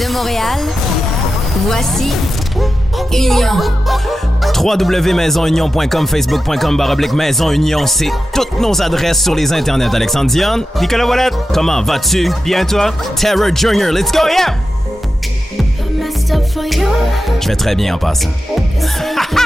De Montréal, voici Union. www.maisonunion.com, facebook.com, baroblique Maison Union, c'est toutes nos adresses sur les internets. Alexandre Dion, Nicolas Wallet, comment vas-tu? bien toi? Terror Junior, let's go, yeah! Je vais très bien en passant.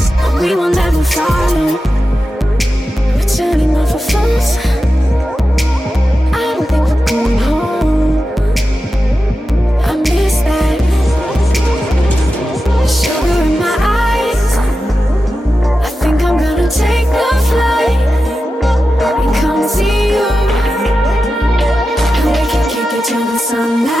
some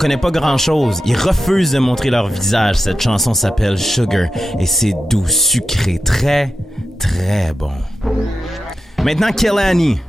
connaît pas grand chose. Ils refusent de montrer leur visage. Cette chanson s'appelle Sugar et c'est doux, sucré, très, très bon. Maintenant, Kelani,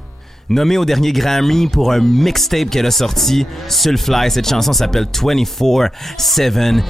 nommée au dernier Grammy pour un mixtape qu'elle a sorti, Sulfly. Cette chanson s'appelle 24-7.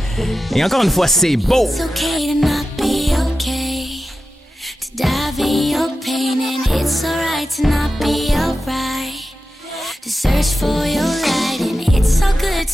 Et encore une fois, c'est beau!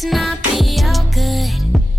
To not be all good.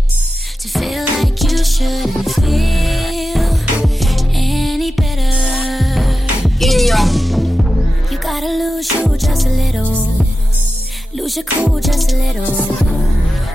To feel like you shouldn't feel any better. You gotta lose you just a little. Lose your cool just a little.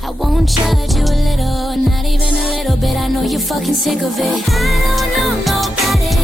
I won't judge you a little, not even a little bit. I know you're fucking sick of it. I don't know nobody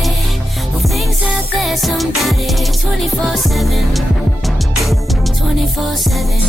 who thinks that there's somebody 24 7. 24 7.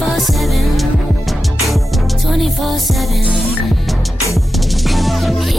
24 7. 24 7.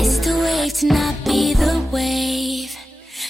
It's the to not be the wave.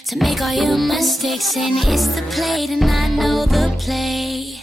To make all your mistakes, and it's the play know the play.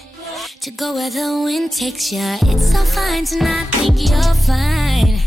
To go where the wind takes you. It's all fine to not think you're fine.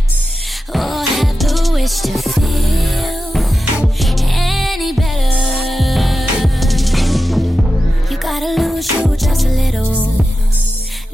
Or have the wish to feel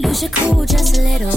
You should cool just a little.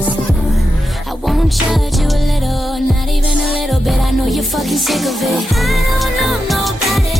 I won't judge you a little, not even a little bit. I know you're fucking sick of it. I don't know nobody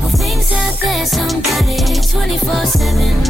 who thinks that there's somebody 24 7.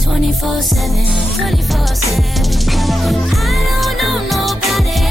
24 7. 24 7. I don't know nobody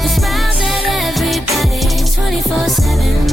who smiles at everybody 24 7.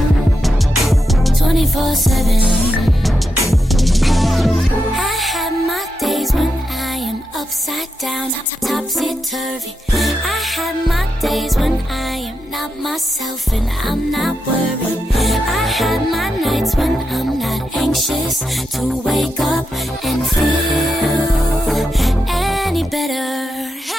24 7. I have upside down, topsy turvy. I have my days when I am not myself and I'm not worried. I have my nights when I'm not anxious to wake up and feel.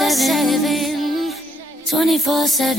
24 7. 24 7.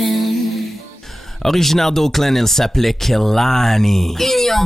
Originaire d'Oakland, il s'appelait Kelani. Union.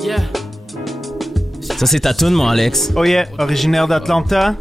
Yeah. Ça, c'est ta tune, mon Alex. Oh yeah, originaire d'Atlanta,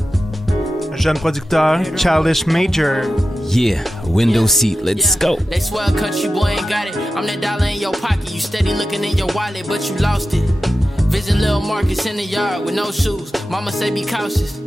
jeune producteur, Childish Major. Yeah, window seat, let's go. They swear a country boy ain't got it. I'm that dollar in your pocket. You steady looking in your wallet, but you lost it. Visit Lil Marcus in the yard with no shoes. Mama say be cautious.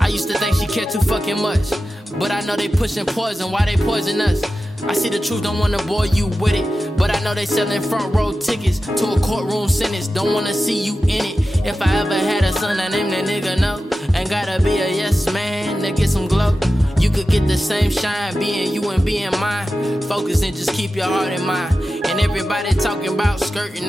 I used to think she cared too fucking much. But I know they pushing poison. Why they poison us? I see the truth, don't wanna bore you with it. But I know they selling front row tickets to a courtroom sentence. Don't wanna see you in it. If I ever had a son, I name that nigga no. Ain't gotta be a yes man to get some glow. You could get the same shine being you and being mine. Focus and just keep your heart in mind. And everybody talking about skirting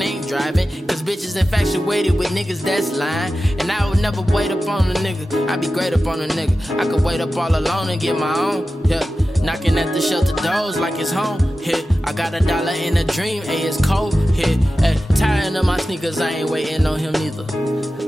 ain't driving. Cause bitches infatuated with niggas that's lying. And I would never wait up on a nigga. I be great up on a nigga. I could wait up all alone and get my own. Yeah. Knocking at the shelter doors like it's home. Here, I got a dollar in a dream. Hey, it's cold here. Hey, tired of my sneakers, I ain't waiting on him neither.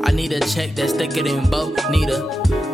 I need a check that's thicker than both. Need a.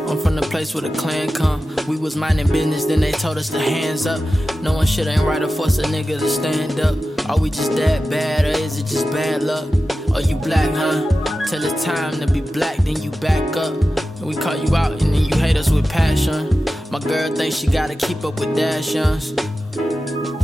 I'm from the place where the clan come. We was minding business, then they told us to hands up. No one shit ain't right or force a nigga to stand up. Are we just that bad or is it just bad luck? Are you black, huh? Till it's time to be black, then you back up. And we call you out and then you hate us with passion. My girl thinks she gotta keep up with Dash Youngs.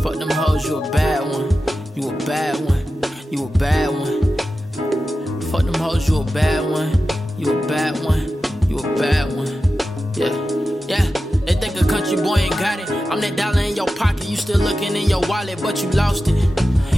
Fuck them hoes, you a bad one. You a bad one. You a bad one. Fuck them hoes, you a bad one. You a bad one. You a bad one. Yeah, yeah. They think a country boy ain't got it. I'm that dollar in your pocket. You still looking in your wallet, but you lost it.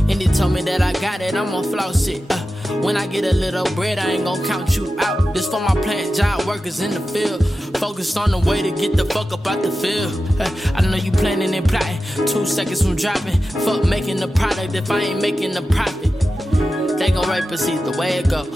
And they told me that I got it. I'm gonna floss it. Uh, when I get a little bread, I ain't gonna count you out. This for my plant job workers in the field. Focused on the way to get the fuck up out the field. I know you planning and plotting. Two seconds from dropping. Fuck making the product if I ain't making the profit. They gon' rape us either way it go.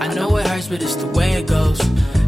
I know it hurts, but it's the way it goes.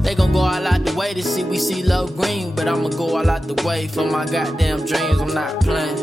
They gon' go all out the way to see we see low green, but I'ma go all out the way for my goddamn dreams. I'm not playing.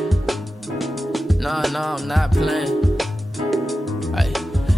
No, no, I'm not playing.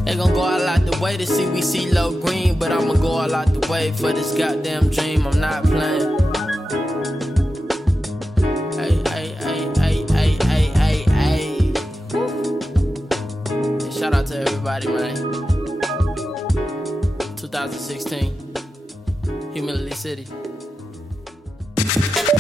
Hey, they gon' go all out the way to see we see low green, but I'ma go all out the way for this goddamn dream. I'm not playing. Hey, hey, hey, hey, hey, hey, hey, hey. Hey, Shout out to everybody, man. 2016, Humility City.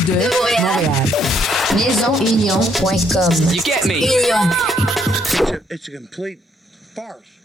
De Montréal. MaisonUnion.com. You get me? Union. It's a, it's a complete farce.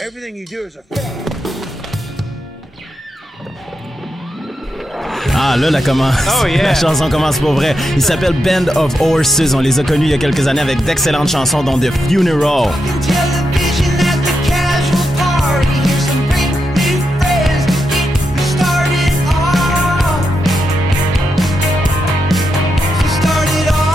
Everything you do is a. Ah, là, la, commence. Oh, yeah. la chanson commence pour vrai. Il s'appelle Band of Horses. On les a connus il y a quelques années avec d'excellentes chansons, dont The Funeral.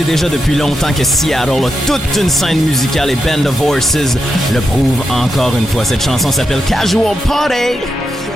Sait déjà depuis longtemps que Seattle a toute une scène musicale et Band of Horses le prouve encore une fois. Cette chanson s'appelle Casual Party.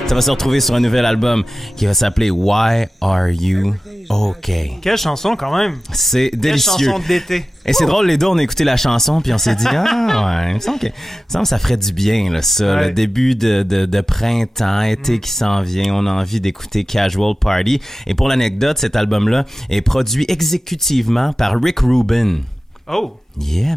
Ça va se retrouver sur un nouvel album qui va s'appeler Why Are You? Okay? Quelle chanson quand même. C'est Quelle délicieux. chanson d'été. Et c'est drôle, les deux, on a écouté la chanson, puis on s'est dit, ah ouais, il me semble que, il me semble que ça ferait du bien, là, ça. Ouais. Le début de, de, de printemps, été qui s'en vient, on a envie d'écouter Casual Party. Et pour l'anecdote, cet album-là est produit exécutivement par Rick Rubin. Oh. Yeah,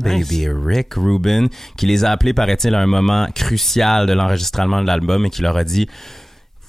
baby, Rick Rubin, qui les a appelés, paraît-il, à un moment crucial de l'enregistrement de l'album et qui leur a dit,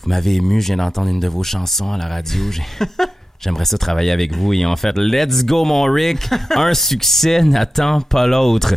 vous m'avez ému, je viens d'entendre une de vos chansons à la radio, j'ai... J'aimerais ça travailler avec vous. Et en fait, let's go, mon Rick. Un succès n'attend pas l'autre.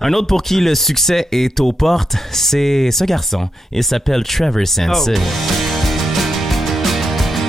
Un autre pour qui le succès est aux portes, c'est ce garçon. Il s'appelle Trevor Sensei.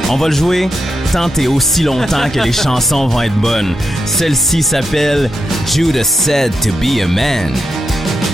On va le jouer tant et aussi longtemps que les chansons vont être bonnes. Celle-ci s'appelle Judas Said to Be a Man.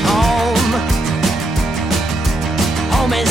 home. Home is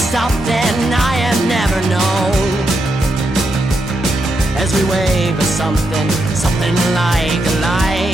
We wave for something, something like a light.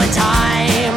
In time,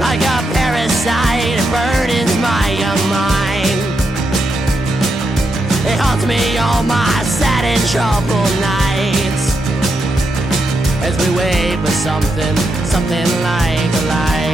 like a parasite, it burdens my young mind. It haunts me all my sad and troubled nights as we wait for something, something like a light.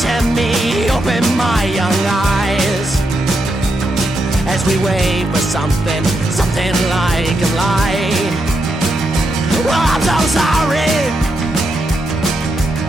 To me, open my young eyes as we wait for something, something like a light. Well, I'm so sorry.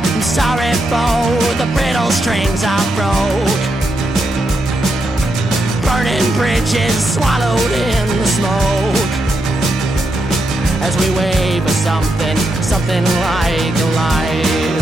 I'm sorry for the brittle strings I broke. Burning bridges swallowed in the smoke as we wait for something, something like a light.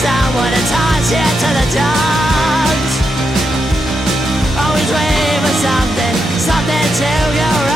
Someone to toss you to the dogs. Always wait for something, something to go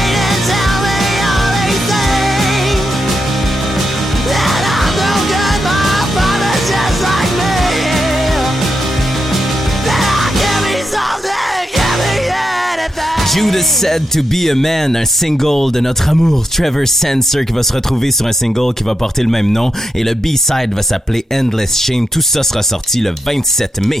Said to Be a Man, un single de notre amour Trevor Sensor qui va se retrouver sur un single qui va porter le même nom et le B-side va s'appeler Endless Shame. Tout ça sera sorti le 27 mai.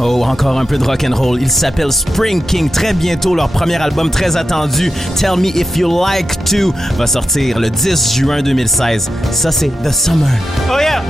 Oh, encore un peu de rock and roll. Il s'appelle Spring King. Très bientôt, leur premier album très attendu, Tell Me If You Like To, va sortir le 10 juin 2016. Ça, c'est The Summer. Oh yeah!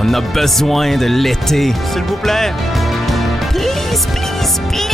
On a besoin de l'été. S'il vous plaît. Please, please, please.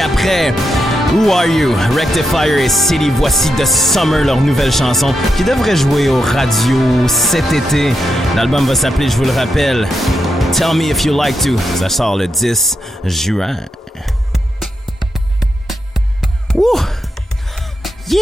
Après Who Are You, Rectifier et City, voici The Summer, leur nouvelle chanson qui devrait jouer aux radios cet été. L'album va s'appeler, je vous le rappelle, Tell Me If You Like To. Ça sort le 10 juin. Wouh! Yeah!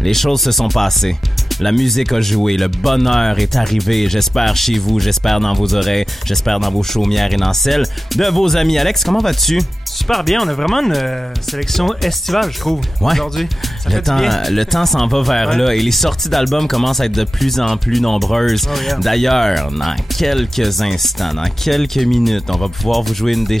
Les choses se sont passées. La musique a joué, le bonheur est arrivé. J'espère chez vous, j'espère dans vos oreilles, j'espère dans vos chaumières et dans celles de vos amis. Alex, comment vas-tu? Super bien, on a vraiment une euh, sélection estivale, je trouve, Ouais. aujourd'hui. Le temps, le temps s'en va vers Ouais. là et les sorties d'albums commencent à être de plus en plus nombreuses. Oh, yeah. D'ailleurs, dans quelques instants, dans quelques minutes, on va pouvoir vous jouer une des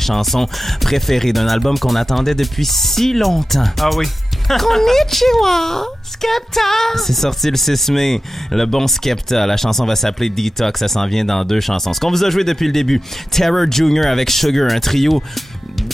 chansons préférées d'un album qu'on attendait depuis si longtemps. Ah oui. Konnichiwa! Skepta! C'est sorti le 6 mai. Le bon Skepta. La chanson va s'appeler Detox. Ça s'en vient dans deux chansons. Ce qu'on vous a joué depuis le début. Terror Jr. avec Sugar, un trio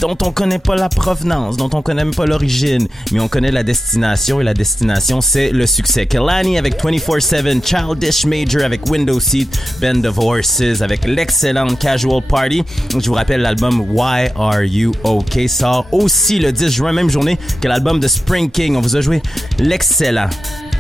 dont on connaît pas la provenance, dont on connaît même pas l'origine, mais on connaît la destination et la destination c'est le succès. Kelani avec 24/7, Childish Major avec Window Seat, Band of Horses avec l'excellente Casual Party. Je vous rappelle l'album Why Are You OK sort aussi le 10 juin, même journée que l'album de Spring King. On vous a joué l'excellent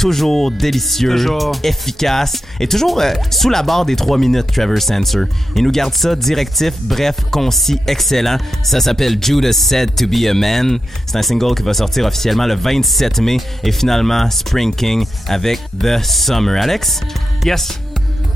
toujours délicieux, Toujours. efficace et toujours euh, sous la barre des 3 minutes, Trevor Sensor. Il nous garde ça directif, bref, concis, excellent. Ça s'appelle Judas Said to Be a Man. C'est un single qui va sortir officiellement le 27 mai et finalement Spring King avec The Summer. Alex, Yes.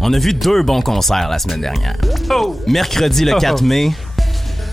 on a vu deux bons concerts la semaine dernière. Oh! Mercredi le Oh. 4 mai.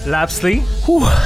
Lapsley.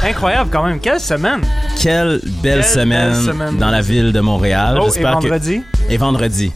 Incroyable quand même. Quelle semaine. Quelle belle Quelle semaine, belle semaine. dans la ville de Montréal. Oh, et que- vendredi. Et vendredi.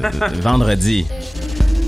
Vendredi.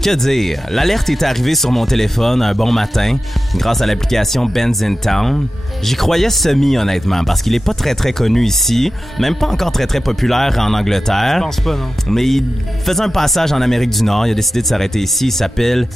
Que dire? L'alerte est arrivée sur mon téléphone un bon matin grâce à l'application Benz in Town. J'y croyais semi honnêtement parce qu'il est pas très très connu ici, même pas encore très très populaire en Je Angleterre. pense pas, non. Mais il faisait un passage en Amérique du Nord. Il a décidé de s'arrêter ici. Il s'appelle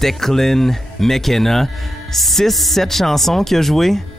Declan McKenna. 6-7 chansons qu'il a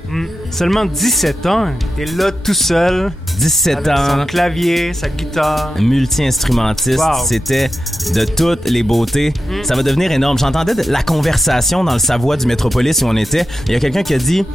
joué. Seulement 17 ans. Il est là tout seul. 17 Avec ans. son clavier, sa guitare. multi-instrumentiste. Wow. C'était de toutes les beautés. Ça va devenir énorme. J'entendais de la conversation dans le Savoie du Métropolis où on était. Il y a quelqu'un qui a dit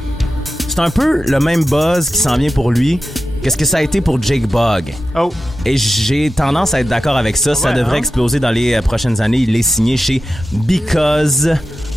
c'est un peu le même buzz qui s'en vient pour lui. Qu'est-ce que ça a été pour Jake Bogg? Oh, Et j'ai tendance à être d'accord avec ça. ça Ouais, devrait hein? exploser dans les euh, prochaines années. Il est signé chez Because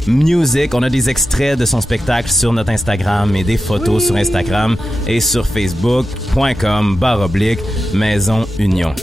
Music. On a des extraits de son spectacle sur notre Instagram et des photos sur Instagram et sur Facebook.com barre oblique Maison Union.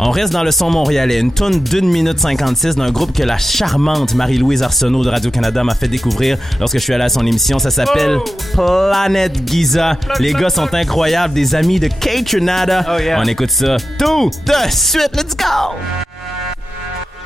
On reste dans le son montréalais. Une tonne d'une minute 56 d'un groupe que la charmante Marie-Louise Arsenault de Radio-Canada m'a fait découvrir lorsque je suis allé à son émission. Ça s'appelle Planet Giza. Les gars sont incroyables, des amis de Kate Trinada. Oh, yeah. On écoute ça tout de suite. Let's go!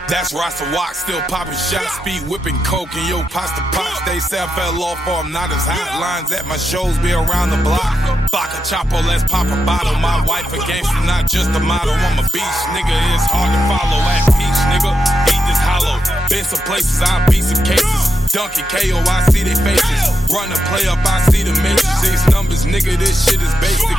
That's Rasta Walk, still popping shots, speed whipping coke and yo pasta pops. They say I fell off or I'm not as hot. Lines at my shows be around the block. Vodka Chapo, let's pop a bottle. My wife a gangster, not just a model. I'm a beast, nigga. It's hard to follow. At peach, nigga. Eat this hollow. Been some places, I beat some cases. Dunkin' KO, I see their faces. Run a play up, I see the matrix. These numbers, nigga, this shit is basic.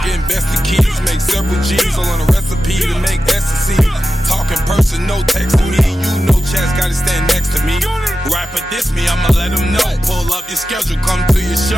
Invest the keys, make several G's all on a recipe to make C. Talking person, no texting me. You know Chaz gotta stand next to me. Rapper diss me, I'ma let him know. Pull up your schedule, come to your show.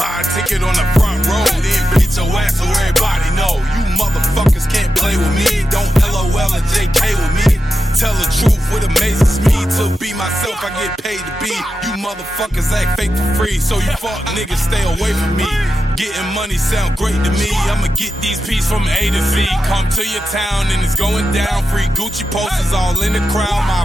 Buy a ticket on the front row, then beat your ass so everybody know. You motherfuckers can't play with me. Don't LOL and JK with me. Tell the truth, what amazes me to be myself, I get paid to be. You motherfuckers act fake for free, so you fuck niggas stay away from me. Getting money sound great to me. I'ma get these pieces from A to Z. Come to your town and it's going down. Free Gucci posters all in the crowd. My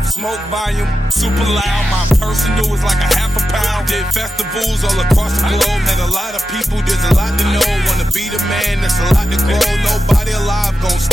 smoke volume super loud. My personal is like a half a pound. Did festivals all across the globe. Met a lot of people, there's a lot to know. Wanna be the man, that's a lot to grow. Nobody alive gon'.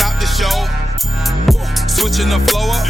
Switching the flow up.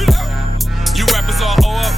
You rappers all hoe up.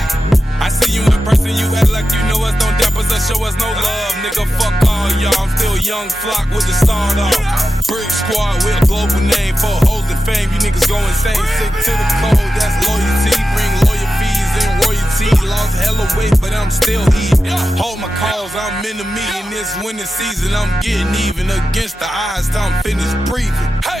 I see you in the person, you act like you know us. Don't dap us or show us no love. Nigga, fuck all y'all. I'm still young flock with the start off. Brick squad, we're a global name for hoes and fame. You niggas go insane. Sick to the code, that's loyalty. Bring lawyer fees and royalty. Lost hella weight, but I'm still eating. Hold my calls, I'm in the meeting. This winter season, I'm getting even against the odds. I'm finished breathing. Hey,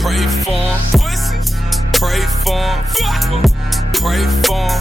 pray for 'em.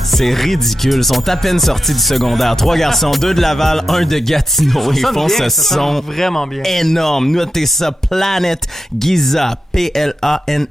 C'est ridicule. Ils sont à peine sortis du secondaire. Trois garçons, deux de Laval, un de Gatineau. Ils sonne font bien, ce ça sonne son vraiment bien. énorme. Notez ça. Planet Giza. E P-L-A-N-E-T-G-I-Z-A.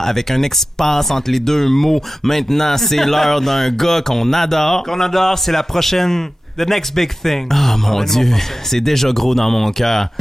Avec un espace entre les deux mots. Maintenant, c'est l'heure d'un gars qu'on adore. Qu'on adore, c'est la prochaine. The next big thing. Ah, mon Dieu. C'est déjà gros dans mon cœur.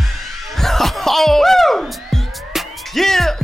Yeah!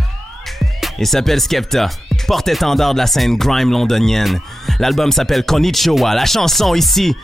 Il s'appelle Skepta, porte-étendard de la scène grime londonienne. L'album s'appelle Konnichiwa. La chanson ici,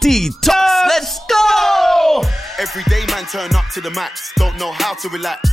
Detox. Let's go! Every day, man, turn up to the max. Don't know how to relax.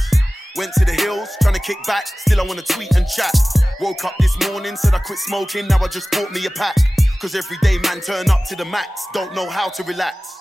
Went to the hills, trying to kick back. Still, I wanna tweet and chat. Woke up this morning, said I quit smoking. Now I just bought me a pack. Cause every day, man, turn up to the max. Don't know how to relax.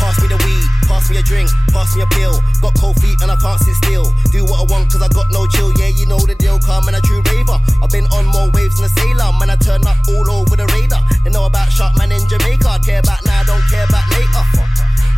Pass me the weed, pass me a drink, pass me a pill. Got cold feet and I can't sit still. Do what I want cause I got no chill. Yeah, you know the deal, calm and a true raver. I've been on more waves than a sailor. Man, I turn up all over the radar. They know about Shark Man in Jamaica. I care about now, don't care about later.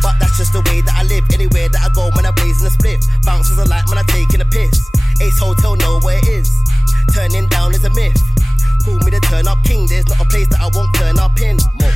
But that's just the way that I live. Anywhere that I go, man, I blaze in a split. Bounces a light, man, I taking a piss. Ace Hotel, know where it is. Turning down is a myth. Call me the turn up king. There's not a place that I won't turn up in. More.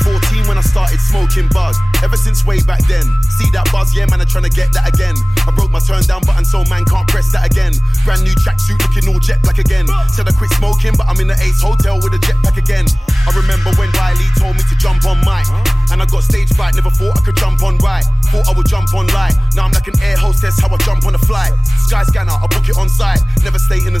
14 when I started smoking bud. Ever since way back then. See that buzz, yeah, man, I'm trying to get that again. I broke my turn down button, so man can't press that again. Brand new tracksuit looking all jet black again. Said I quit smoking, but I'm in the Ace Hotel with a jetpack again. I remember when Wiley told me to jump on mic. And I got stage fright, never thought I could jump on right. Thought I would jump on light. Now I'm like an air hostess, how I jump on a flight. Sky scanner, I book it on site. Never stay in the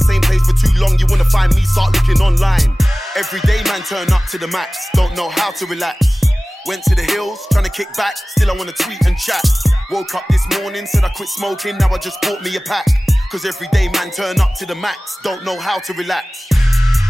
same place for too long. You wanna find me, start looking online. Every day, man, turn up to the max. Don't know how to relax. Went to the hills, trying to kick back. Still, I wanna tweet and chat. Woke up this morning, said I quit smoking. Now I just bought me a pack. Cause every day, man, turn up to the max. Don't know how to relax.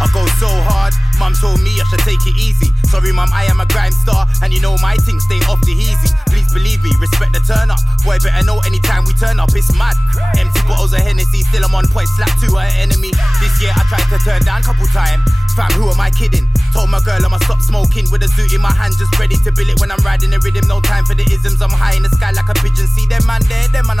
I go so hard, mum told me I should take it easy. Sorry, mum, I am a grime star, and you know my thing, stay off the easy. Please believe me, respect the turn up. Boy, better know anytime we turn up, it's mad. Empty bottles of Hennessy, still I'm on point, slap to her enemy. This year I tried to turn down couple times. Fam, who am I kidding? Told my girl I'ma stop smoking with a zoot in my hand, just ready to bill it when I'm riding the rhythm. No time for the isms, I'm high in the sky like a pigeon. See them man there, them man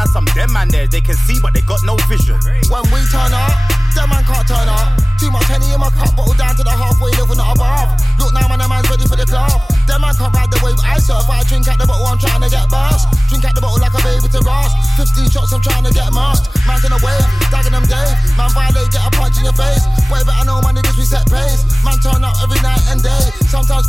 are some them man there. They can see, but they got no vision. When we turn up, that man can't turn up. Too much honey in my cup, bottle down to the halfway level, not above. Look now, man, the man's ready for the club. That man can't ride the wave I. I drink at the bottle, I'm trying to get burst. Drink at the bottle like a baby to grass. 15 shots, I'm trying to get marked. Man's in a wave, dagging them Dave. Man violate, get a punch in your face. Way better know my niggas, we set pace. Man turn up every night and day. Sometimes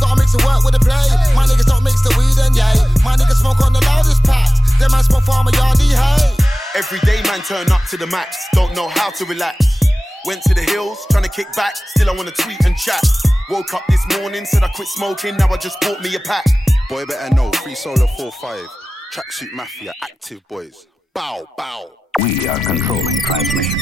gotta mix the work with the play. My niggas don't mix the weed and yay. My niggas smoke on the loudest pack. Them man smoke farmer yardie, hey. Every day, man, turn up to the max. Don't know how to relax. Went to the hills, trying to kick back. Still, I wanna tweet and chat. Woke up this morning, said I quit smoking. Now I just bought me a pack. Boy, better know. Free solo 4-5. Tracksuit Mafia, active boys. Bow, bow. We are controlling transmission.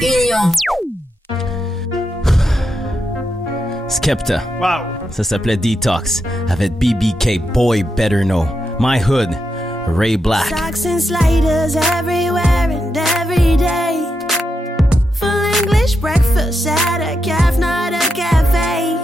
Union. Skepta. Wow. Ça s'appelait Detox. Avec BBK Boy Better Know. My Hood. Ray Black. Socks and sliders everywhere and every day. Breakfast at a calf, not a cafe.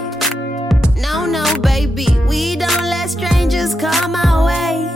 No, no, baby, we don't let strangers come our way.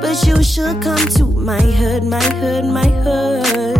But you should come to my hood, my hood, my hood.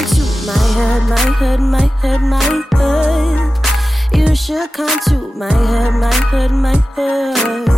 Come to my hood, my hood, my hood, my hood. You should come to my hood, my hood, my hood.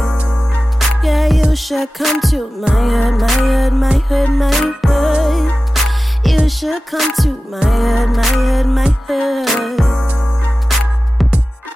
Yeah, you should come to my hood, my hood, my hood, my hood. You should come to my hood, my hood, my hood.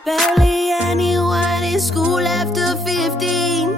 Barely anyone in school after 15.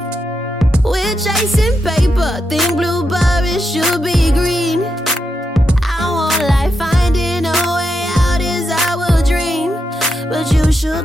We're chasing paper, think blueberries should be green.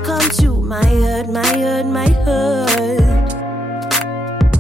Come to my hood, my hood, my hood.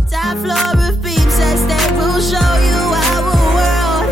Top floor of peeps at state will show you our world.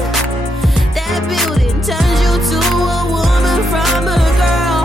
That building turns you to a woman from a girl.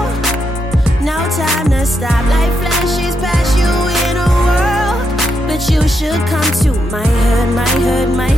No time to stop. Life flashes past you in a whirl. But you should come to my hood, my hood, my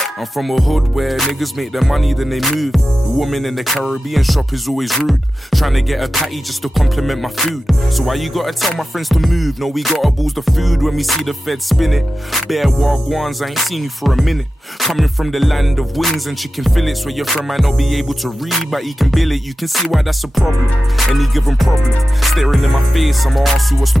from a hood where niggas make their money, then they move. The woman in the Caribbean shop is always rude. Trying to get a patty just to compliment my food. So why you gotta tell my friends to move? No, we gotta boost the food when we see the fed spin it. Bare wagwans, I ain't seen you for a minute. Coming from the land of wings and chicken fillets, where your friend might not be able to read, but he can bill it. You can see why that's a problem. Any given problem. Staring in my face, I'ma ask you what's the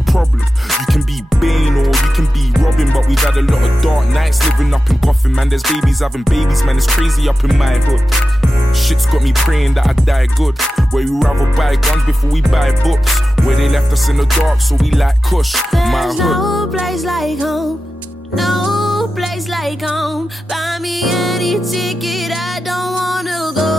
problem. You can be Bane or you can be Robin, but we've had a lot of dark nights living up in Gotham, man. There's babies having babies, man. It's crazy up in my hood. Shit's got me praying that I die good. Where we rather buy guns before we buy books. Where they left us in the dark, so we like Kush. My There's hood. no place like home, no place like home. Buy me any ticket, I don't wanna go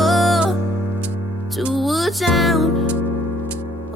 to a town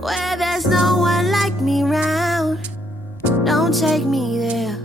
where there's no one like me round. Don't take me there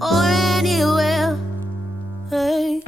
or anywhere. Hey.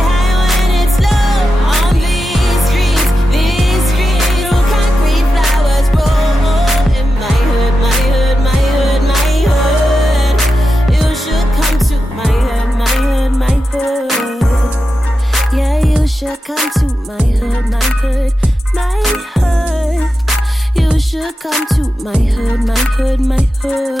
Come to my hood, my hood, my hood.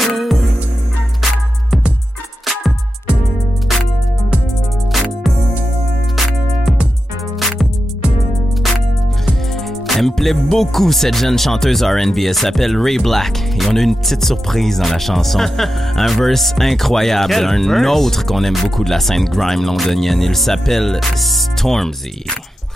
Elle me plaît beaucoup, cette jeune chanteuse R&B. Elle s'appelle Ray Black. Et on a une petite surprise dans la chanson. un verse incroyable. Quel un verse? autre qu'on aime beaucoup de la scène grime londonienne. Il s'appelle Stormzy.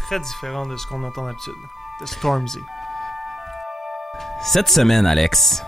Très différent de ce qu'on entend d'habitude. De Stormzy. Cette semaine, Alex,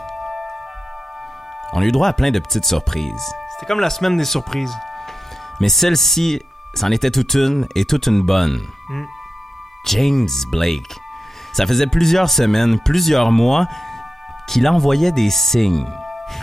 on a eu droit à plein de petites surprises. C'était comme la semaine des surprises. Mais celle-ci, c'en était toute une et toute une bonne. Mm. James Blake. Ça faisait plusieurs semaines, plusieurs mois qu'il envoyait des signes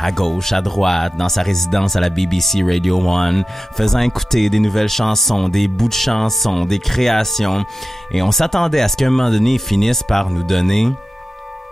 à gauche, à droite, dans sa résidence à la BBC Radio One, faisant écouter des nouvelles chansons, des bouts de chansons, des créations. Et on s'attendait à ce qu'à un moment donné, il finisse par nous donner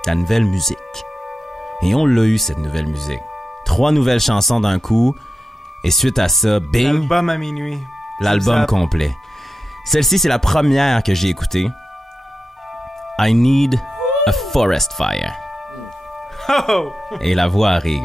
la nouvelle musique. Et on l'a eu, cette nouvelle musique. Trois nouvelles chansons d'un coup. Et suite à ça, bing, L'album à minuit. l'album complet. Celle-ci, c'est la première que j'ai écoutée. I Need a Forest Fire. Oh! Et la voix arrive.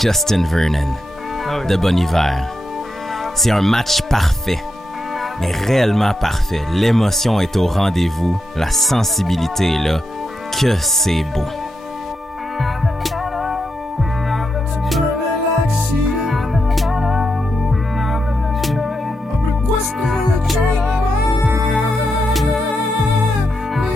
Justin Vernon, Ah oui. de Bon Hiver. C'est un match parfait, mais réellement parfait. L'émotion est au rendez-vous, la sensibilité est là. Que c'est beau.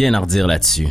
Rien à redire là-dessus.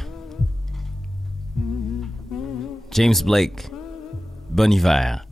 James Blake, Bon hiver.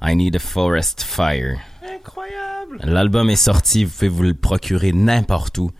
I need a forest fire. Incroyable. L'album est sorti, vous pouvez vous le procurer n'importe où.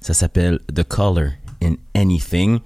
Ça s'appelle The Color in Anything.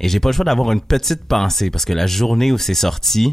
Et j'ai pas le choix d'avoir une petite pensée parce que la journée où c'est sorti,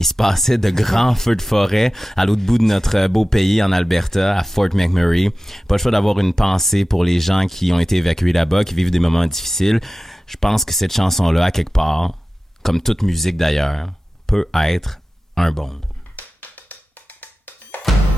il se passait de grands feux de forêt à l'autre bout de notre beau pays en Alberta, à Fort McMurray. Pas le choix d'avoir une pensée pour les gens qui ont été évacués là-bas, qui vivent des moments difficiles. Je pense que cette chanson-là, à quelque part, comme toute musique d'ailleurs, peut être un bon.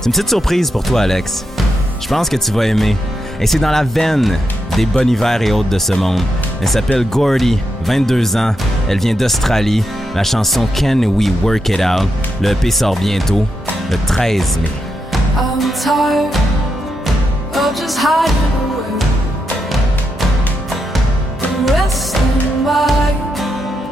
C'est une petite surprise pour toi, Alex. Je pense que tu vas aimer. Et c'est dans la veine des bon hivers et autres de ce monde. Elle s'appelle Gordy, 22 ans. Elle vient d'Australie. La chanson Can We Work It Out? Le EP sort bientôt, le 13 mai. I'm tired of just hiding away, resting my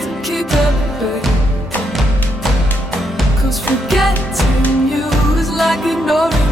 to keep them at. 'Cause forgetting you is like ignoring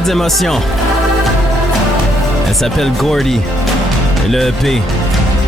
petites émotions. Elle s'appelle Gordy. Le EP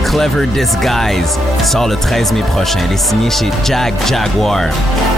Clever Disguise sort le 13 mai prochain. Elle est signée chez Jag Jaguar.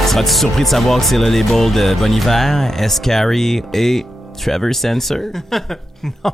Seras-tu surpris de savoir que c'est le label de Bon Hiver, S. Carey et Trevor Sensor? non.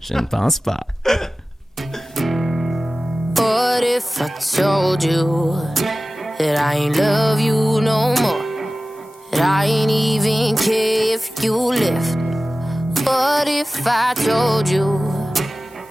Je ne pense pas. What if I told you that I ain't love if I told you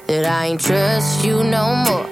that I ain't trust you no more?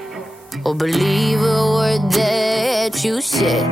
Or believe a word that you said?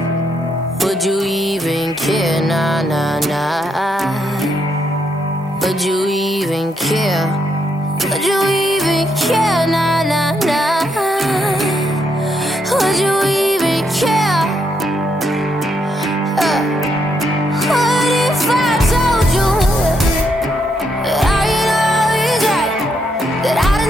Would you even care? Nah, nah, nah. Would you even care? Would you even care? Nah, nah.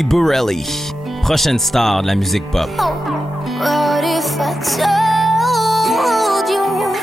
Baby Burelli, prochaine star de la musique pop. What if I told you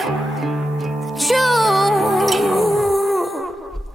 the truth?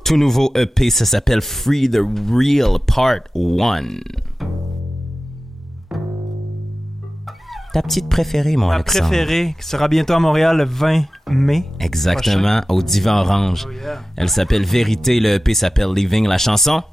Tout nouveau EP, ça s'appelle Free the Real Part 1. Ta petite préférée, mon Ma Alexandre. préférée, qui sera bientôt à Montréal le 20 mai. Exactement, au Divan Orange. Elle s'appelle Vérité, le EP s'appelle Living, la chanson.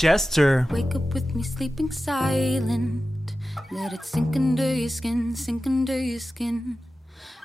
Jester. Wake up with me sleeping silent. Let it sink under your skin, sink under your skin.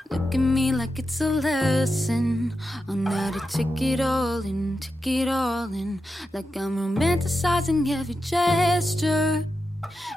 Look at me like it's a lesson on how to take it all in, take it all in. Like I'm romanticizing every gesture.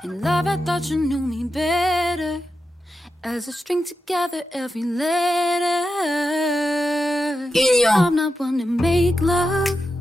In love, I thought you knew me better. As I string together every letter. I'm not one to make love.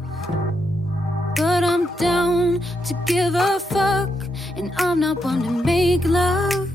But I'm down to give a fuck. And I'm not one to make love.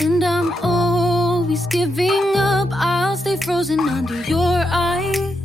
And I'm always giving up. I'll stay frozen under your eyes.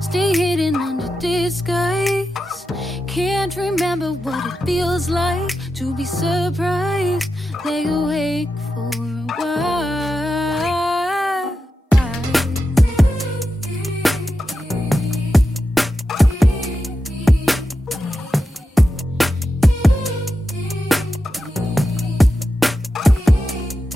Stay hidden under disguise. Can't remember what it feels like to be surprised. Lay awake for a while.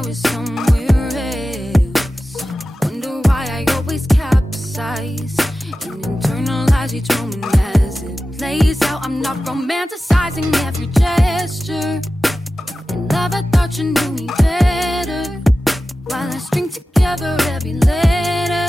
I was somewhere else. Wonder why I always capsize and internalize each moment as it plays out. I'm not romanticizing every gesture. Love, I thought you knew me better. While I string together every letter.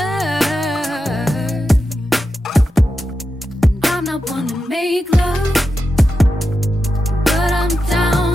I'm not one to make love, but I'm down.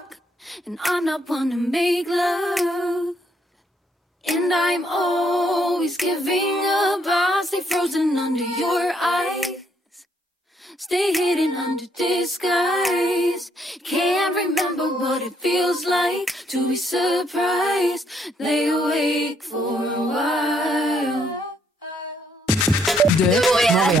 De Montréal.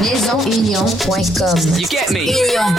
Maisonunion.com. You get me. Union.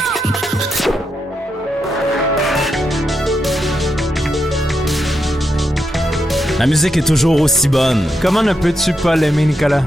La musique est toujours aussi bonne. Comment ne peux-tu pas l'aimer, Nicolas?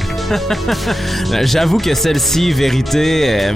J'avoue que celle-ci, Vérité, euh,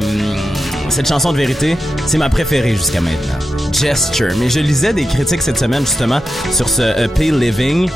cette chanson de Vérité, c'est ma préférée jusqu'à maintenant. Gesture. Mais je lisais des critiques cette semaine justement sur ce EP Living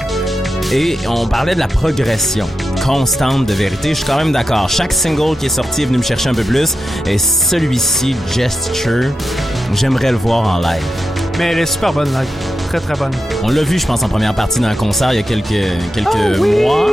et on parlait de la progression constante de Vérité. Je suis quand même d'accord. Chaque single qui est sorti est venu me chercher un peu plus et celui-ci, Gesture, j'aimerais le voir en live. Mais elle est super bonne live. Très très bonne. On l'a vu, je pense, en première partie d'un concert il y a quelques, quelques Ah oui! mois.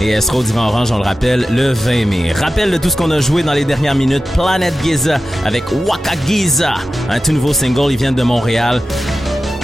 Et elle sera au Divan Orange, on le rappelle, le 20 mai. Rappel de tout ce qu'on a joué dans les dernières minutes. Planet Giza avec Waka Giza. Un tout nouveau single, ils viennent de Montréal.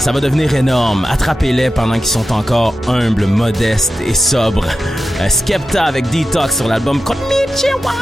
Ça va devenir énorme. Attrapez-les pendant qu'ils sont encore humbles, modestes et sobres. Euh, Skepta avec Detox sur l'album Konnichiwa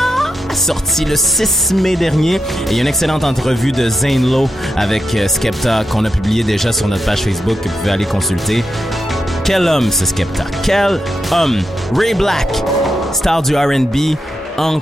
sorti le 6 mai dernier. Et il y a une excellente entrevue de Zane Lowe avec euh, Skepta qu'on a publié déjà sur notre page Facebook que vous pouvez aller consulter. Quel homme ce Skepta? Quel homme? Ray Black, star du RB en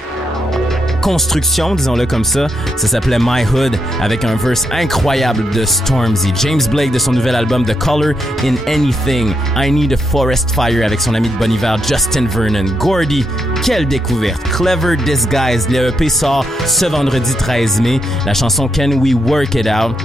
construction, disons-le comme ça. Ça s'appelait My Hood avec un verse incroyable de Stormzy. James Blake de son nouvel album The Color in Anything. I Need a Forest Fire avec son ami de bon hiver Justin Vernon. Gordy, quelle découverte. Clever Disguise. Le EP sort ce vendredi 13 mai. La chanson Can We Work It Out?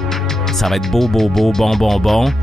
Ça va être beau, beau, beau, bon, bon, bon.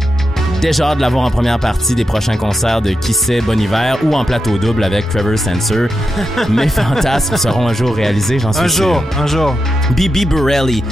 Déjà hâte de l'avoir en première partie des prochains concerts de Qui sait Bon Hiver ou en plateau double avec Trevor Sensor. Mes fantasmes seront un jour réalisés, j'en suis Un sûr. jour, un jour. Bibi Borelli.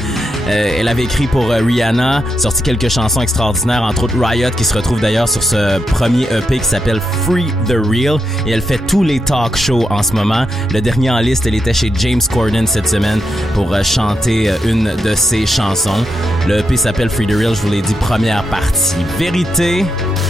Euh, elle avait écrit pour euh, Rihanna, sorti quelques chansons extraordinaires, entre autres Riot, qui se retrouve d'ailleurs sur ce premier EP qui s'appelle Free the Real. Et elle fait tous les talk shows en ce moment. Le dernier en liste, elle était chez James Corden cette semaine pour euh, chanter euh, une de ses chansons. Le EP s'appelle Free the Real, je vous l'ai dit, première partie. Vérité,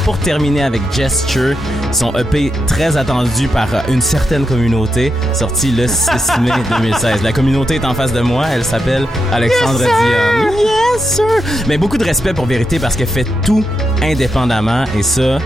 pour terminer avec Gesture, son EP très attendu par euh, une certaine communauté, sorti le 6 mai 2016. La communauté est en face de moi, elle s'appelle Alexandre Yes! Dion. Yes, sir! Mais beaucoup de respect pour Vérité parce qu'elle fait tout indépendamment et ça,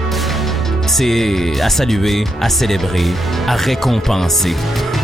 c'est à saluer, à célébrer, à récompenser.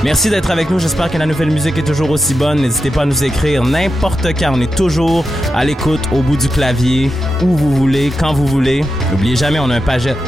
Merci d'être avec nous. J'espère que la nouvelle musique est toujours aussi bonne. N'hésitez pas à nous écrire n'importe quand. On est toujours à l'écoute au bout du clavier, où vous voulez, quand vous voulez. N'oubliez jamais, on a un pagette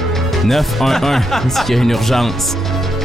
911 s'il y a une urgence.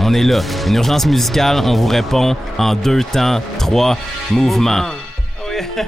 On est là. Une urgence musicale, on vous répond en deux temps, trois mouvements.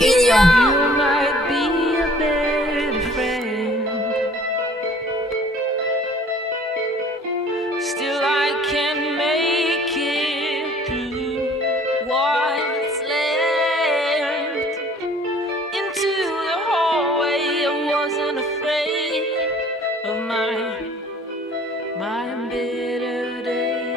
Might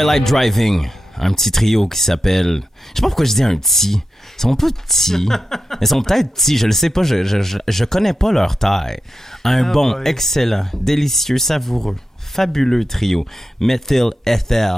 Twilight Driving, un petit trio qui s'appelle. Je sais pas pourquoi je dis un petit. Ils sont pas petits. Ils sont peut-être petits, je le sais pas, je, je, je, connais pas leur taille. Un Ah bon, boy. excellent, délicieux, savoureux, fabuleux trio. Methyl Ether.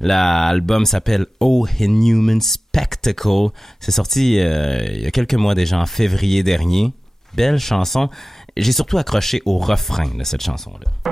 L'album s'appelle Oh Inhuman Spectacle. C'est sorti euh, il y a quelques mois déjà, en février dernier. Belle chanson. J'ai surtout accroché au refrain de cette chanson-là.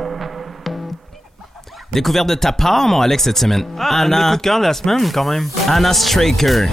Découverte de ta part, mon Alex, cette semaine. Ah, un Anna, coup de cœur de la semaine, quand même. Anna Straker.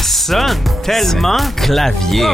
Sonne tellement. Clavier.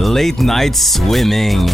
Late Night Swimming.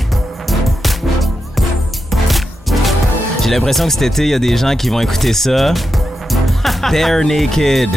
J'ai l'impression que cet été, il y a des gens qui vont écouter ça. Bare Naked.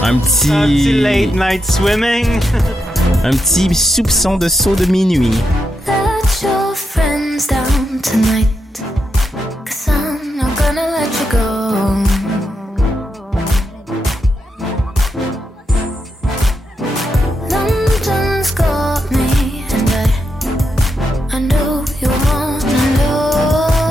Un petit. Un petit late night swimming. Un petit soupçon de saut de minuit. Your friends down tonight. Cause I'm not gonna let you go.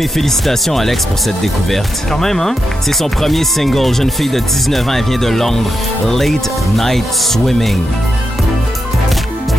Mes félicitations, Alex, pour cette découverte. Quand même, hein? C'est son premier single. Jeune fille de 19 ans, elle vient de Londres. Late Night Swimming.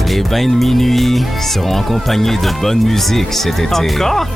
Les bains de minuit seront accompagnés de bonne musique cet été. Encore?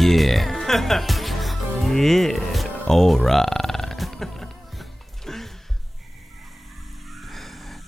Yeah. Yeah. Alright.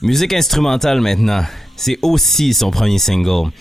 Musique instrumentale maintenant. C'est aussi son premier single.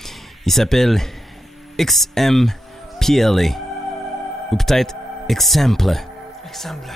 Il s'appelle XMPLA. Ou peut-être Exemple. Exemple.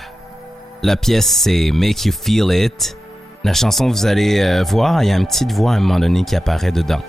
La pièce, c'est Make You Feel It. La chanson, vous allez euh, voir, il y a une petite voix à un moment donné qui apparaît dedans.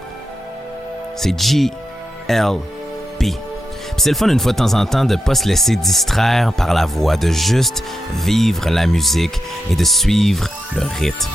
C'est G-L-B. C'est le fun une fois de temps en temps de pas se laisser distraire par la voix, de juste vivre la musique et de suivre le rythme.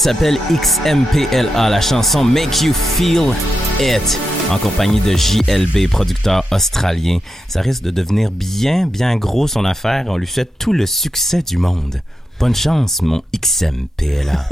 S'appelle XMPLA, la chanson Make You Feel It, en compagnie de JLB, producteur australien. Ça risque de devenir bien, bien gros son affaire. On lui souhaite tout le succès du monde. Bonne chance, mon XMPLA.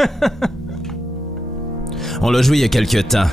On l'a joué il y a quelques temps.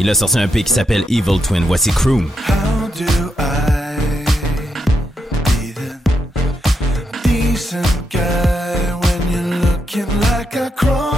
Il a sorti un P qui s'appelle Evil Twin. Voici Crew. How do I be the decent guy when you're looking like crossed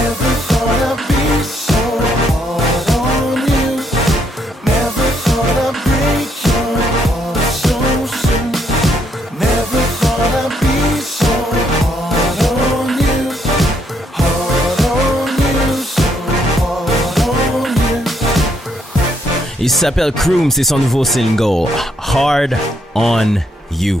s'appelle Croom, c'est son nouveau single Hard on You.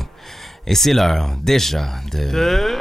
Et c'est l'heure déjà de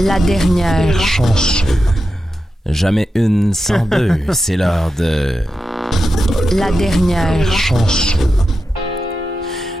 La dernière chanson. Jamais une sans deux, c'est l'heure de La dernière chanson.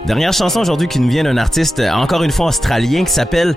Dernière chanson aujourd'hui qui nous vient d'un artiste encore une fois australien qui s'appelle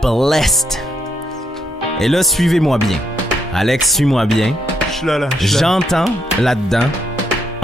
Blessed. Et là, suivez-moi bien. Alex, suis-moi bien. J'entends là-dedans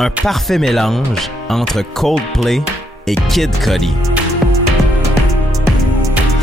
un parfait mélange entre Coldplay et Kid Cudi.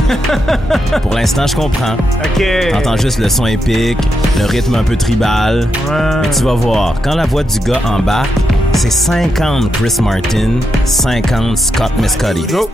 Pour l'instant, je comprends. Ok. T'entends juste le son épique, le rythme un peu tribal. Ouais. Mais tu vas voir, quand la voix du gars embarque, c'est 50 Chris Martin, 50 Scott Mescudi. People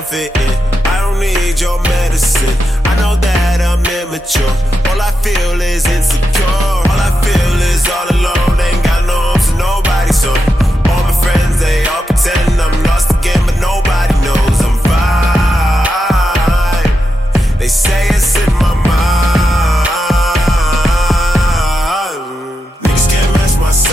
counterfeit. Eh. I don't need your medicine. I know that I'm immature. All I feel is insecure. All I feel is all alone. Ain't got no arms to nobody, so all my friends they all pretend.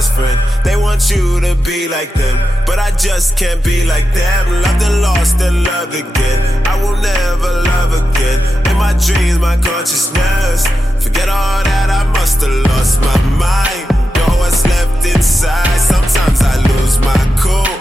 Best friend. They want you to be like them, but I just can't be like them. Loved and lost and loved again. I will never love again. In my dreams, my consciousness. Forget all that, I must have lost my mind. Know what's left inside. Sometimes I lose my cool,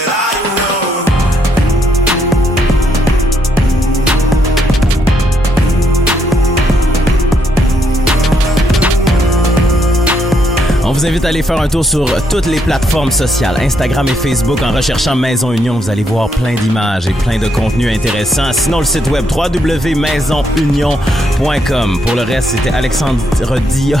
vous invite à aller faire un tour sur toutes les plateformes sociales, Instagram et Facebook, en recherchant Maison Union. Vous allez voir plein d'images et plein de contenus intéressants. Sinon, le site web www.maisonunion.com. Pour le reste, c'était Alexandre Dia.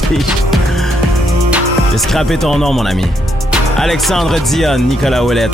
J'ai scrappé ton nom, mon ami. Alexandre Dion, Nicolas Ouellette.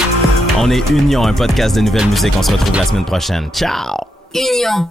On est Union, un podcast de nouvelle musique. On se retrouve la semaine prochaine. Ciao! Union.